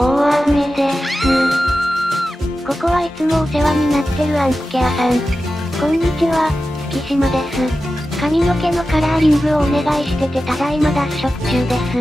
大雨です。ここは。いつもお世話になってるアンプケアさん。こんにちは、月島です。髪の毛のカラーリングをお願いしててただいま脱色中です。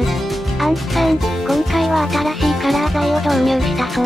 アンプさん、今回は新しいカラー剤を導入したそう。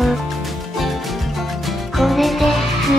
これです。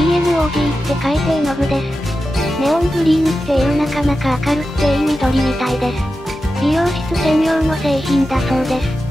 PNOG って書いて絵の具です。ネオングリーンっていうなかなか明るくていい緑みたいです。美容室専用の製品だそうです。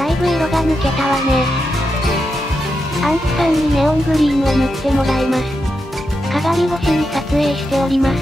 だいぶ色が抜けたわね。アンプさんにネオングリーンを塗ってもらいます。鏡越しに撮影しております。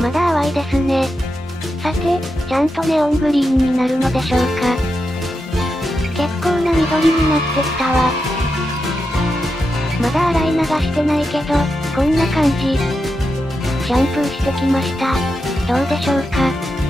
まだ淡いですね。さて、ちゃんとネオングリーンになるのでしょうか。結構な緑になってきたわ。まだ洗い流してないけど、こんな感じ。シャンプーしてきました。どうでしょうか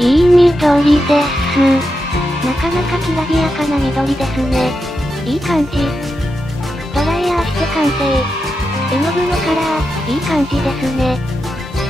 いい緑です。なかなかきらびやかな緑ですね。いい感じ。ドライヤーして完成。絵の具のカラー、いい感じですね。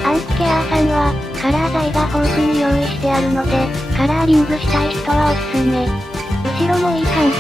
アンプケアさんは、カラー剤が豊富に用意してあるので、カラーリングしたい人はおすすめ。後ろもいい感じ。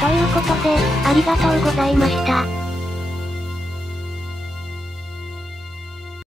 ということで、ありがとうございました。